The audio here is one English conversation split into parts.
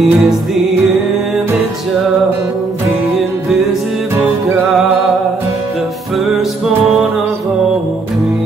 He is the image of the invisible God, the firstborn of all creation.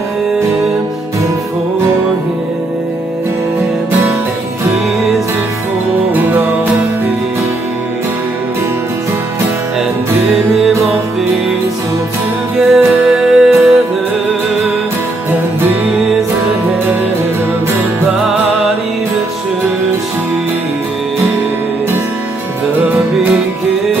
그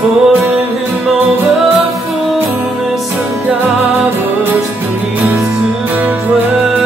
for in him all the fullness of God was pleased to dwell.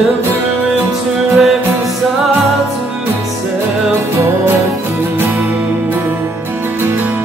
and through him to reconcile to himself all things,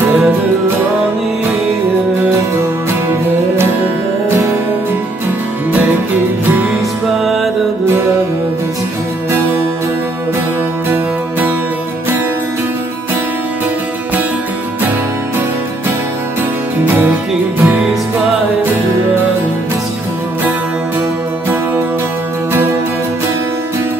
whether on the earth or in heaven, make it.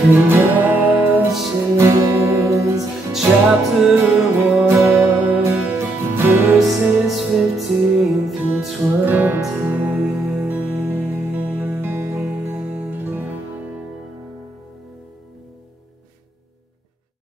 Colossians chapter 1, verses 15 through 20.